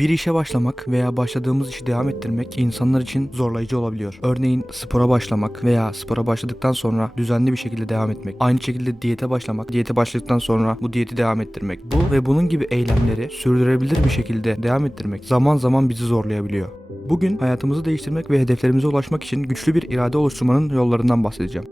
Bir işe başlamak veya başladığımız işi devam ettirmek insanlar için zorlayıcı olabiliyor. Örneğin spora başlamak veya spora başladıktan sonra düzenli bir şekilde devam etmek. Aynı şekilde diyete başlamak, diyete başladıktan sonra bu diyeti devam ettirmek. Bu ve bunun gibi eylemleri sürdürebilir bir şekilde devam ettirmek zaman zaman bizi zorlayabiliyor. Bugün hayatımızı değiştirmek ve hedeflerimize ulaşmak için güçlü bir irade oluşturmanın yollarından bahsedeceğim.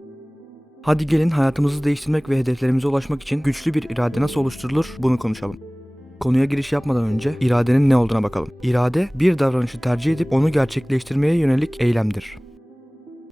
Hadi gelin hayatımızı değiştirmek ve hedeflerimize ulaşmak için güçlü bir irade nasıl oluşturulur bunu konuşalım. Konuya giriş yapmadan önce iradenin ne olduğuna bakalım. İrade bir davranışı tercih edip onu gerçekleştirmeye yönelik eylemdir.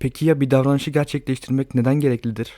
Peki ya bir davranışı gerçekleştirmek neden gereklidir?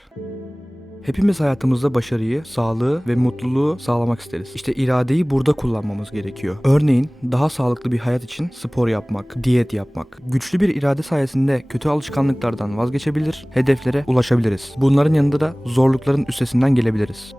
Hepimiz hayatımızda başarıyı, sağlığı ve mutluluğu sağlamak isteriz. İşte iradeyi burada kullanmamız gerekiyor. Örneğin daha sağlıklı bir hayat için spor yapmak, diyet yapmak. Güçlü bir irade sayesinde kötü alışkanlıklardan vazgeçebilir, hedeflere ulaşabiliriz. Bunların yanında da zorlukların üstesinden gelebiliriz.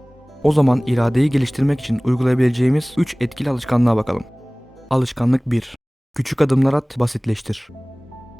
O zaman iradeyi geliştirmek için uygulayabileceğimiz 3 etkili alışkanlığa bakalım. Alışkanlık 1. Küçük adımlar at, basitleştir.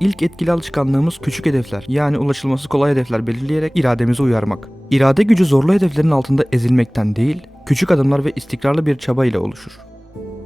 İlk etkili alışkanlığımız küçük hedefler yani ulaşılması kolay hedefler belirleyerek irademizi uyarmak. İrade gücü zorlu hedeflerin altında ezilmekten değil, küçük adımlar ve istikrarlı bir çaba ile oluşur.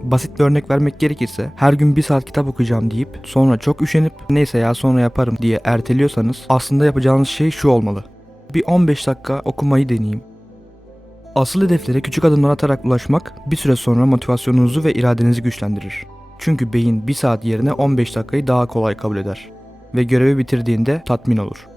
Basit bir örnek vermek gerekirse her gün bir saat kitap okuyacağım deyip sonra çok üşenip neyse ya sonra yaparım diye erteliyorsanız aslında yapacağınız şey şu olmalı. Bir 15 dakika okumayı deneyeyim. Asıl hedeflere küçük adımlar atarak ulaşmak bir süre sonra motivasyonunuzu ve iradenizi güçlendirir. Çünkü beyin 1 saat yerine 15 dakikayı daha kolay kabul eder ve görevi bitirdiğinde tatmin olur.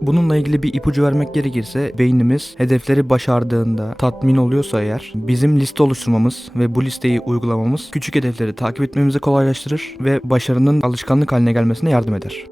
Bununla ilgili bir ipucu vermek gerekirse beynimiz hedefleri başardığında tatmin oluyorsa eğer bizim liste oluşturmamız ve bu listeyi uygulamamız küçük hedefleri takip etmemizi kolaylaştırır ve başarının alışkanlık haline gelmesine yardım eder.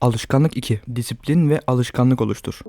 Alışkanlık 2. Disiplin ve alışkanlık oluştur.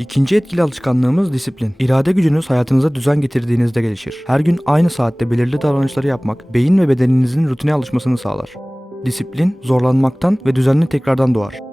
İkinci etkili alışkanlığımız disiplin. İrade gücünüz hayatınıza düzen getirdiğinizde gelişir. Her gün aynı saatte belirli davranışları yapmak beyin ve bedeninizin rutine alışmasını sağlar. Disiplin zorlanmaktan ve düzenli tekrardan doğar.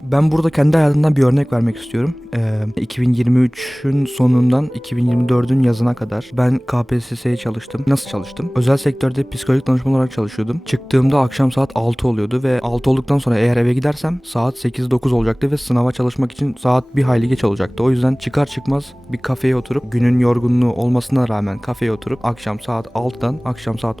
Ben burada kendi hayatımdan bir örnek vermek istiyorum. Ee, 2023'ün sonundan 2024'ün yazına kadar ben KPSS'ye çalıştım. Nasıl çalıştım? Özel sektörde psikolojik danışman olarak çalışıyordum. Çıktığımda akşam saat 6 oluyordu ve 6 olduktan sonra eğer eve gidersem saat 8-9 olacaktı ve sınava çalışmak için saat bir hayli geç olacaktı. O yüzden çıkar çıkmaz bir kafeye oturup günün yorgunluğu olmasına rağmen kafeye oturup akşam saat 6'dan akşam saat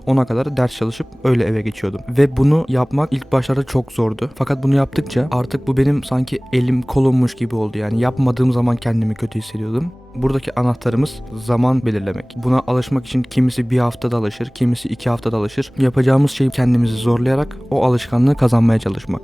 10'a kadar ders çalışıp öyle eve geçiyordum. Ve bunu yapmak ilk başlarda çok zordu. Fakat bunu yaptıkça artık bu benim sanki elim kolummuş gibi oldu. Yani yapmadığım zaman kendimi kötü hissediyordum. Buradaki anahtarımız zaman belirlemek. Buna alışmak için kimisi bir haftada alışır, kimisi iki haftada alışır. Yapacağımız şey kendimizi zorlayarak o alışkanlığı kazanmaya çalışmak.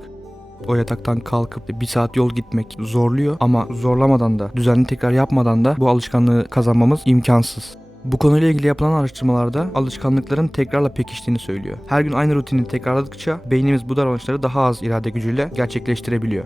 O yataktan kalkıp bir saat yol gitmek zorluyor ama zorlamadan da, düzenli tekrar yapmadan da bu alışkanlığı kazanmamız imkansız. Bu konuyla ilgili yapılan araştırmalarda alışkanlıkların tekrarla pekiştiğini söylüyor. Her gün aynı rutini tekrarladıkça beynimiz bu davranışları daha az irade gücüyle gerçekleştirebiliyor.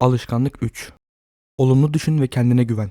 Alışkanlık 3. Olumlu düşün ve kendine güven.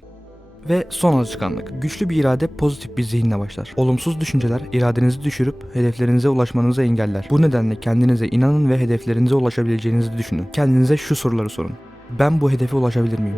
Ve son alışkanlık. Güçlü bir irade pozitif bir zihinle başlar. Olumsuz düşünceler iradenizi düşürüp hedeflerinize ulaşmanızı engeller. Bu nedenle kendinize inanın ve hedeflerinize ulaşabileceğinizi düşünün. Kendinize şu soruları sorun. Ben bu hedefe ulaşabilir miyim?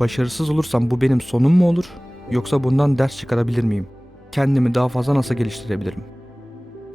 Başarısız olursam bu benim sonum mu olur? Yoksa bundan ders çıkarabilir miyim? Kendimi daha fazla nasıl geliştirebilirim?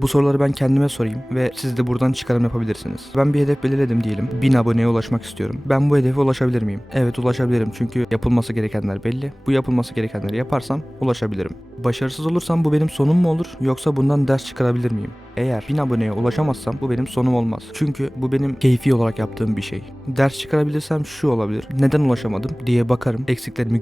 Bu soruları ben kendime sorayım ve siz de buradan çıkarım yapabilirsiniz. Ben bir hedef belirledim diyelim. 1000 aboneye ulaşmak istiyorum. Ben bu hedefe ulaşabilir miyim? Evet ulaşabilirim çünkü yapılması gerekenler belli. Bu yapılması gerekenleri yaparsam ulaşabilirim. Başarısız olursam bu benim sonum mu olur yoksa bundan ders çıkarabilir miyim? Eğer 1000 aboneye ulaşamazsam bu benim sonum olmaz. Çünkü bu benim keyfi olarak yaptığım bir şey. Ders çıkarabilirsem şu olabilir. Neden ulaşamadım diye bakarım. Eksiklerimi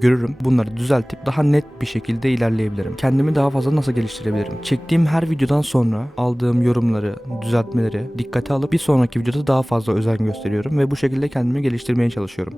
görürüm. Bunları düzeltip daha net bir şekilde ilerleyebilirim. Kendimi daha fazla nasıl geliştirebilirim? Çektiğim her videodan sonra aldığım yorumları, düzeltmeleri dikkate alıp bir sonraki videoda daha fazla özen gösteriyorum ve bu şekilde kendimi geliştirmeye çalışıyorum.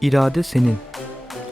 İrade senin.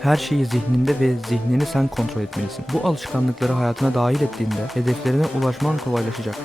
Her şeyi zihninde ve zihnini sen kontrol etmelisin. Bu alışkanlıkları hayatına dahil ettiğinde hedeflerine ulaşman kolaylaşacak.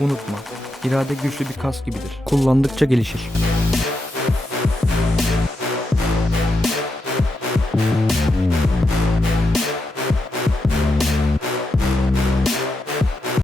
Unutma, irade güçlü bir kas gibidir. Kullandıkça gelişir.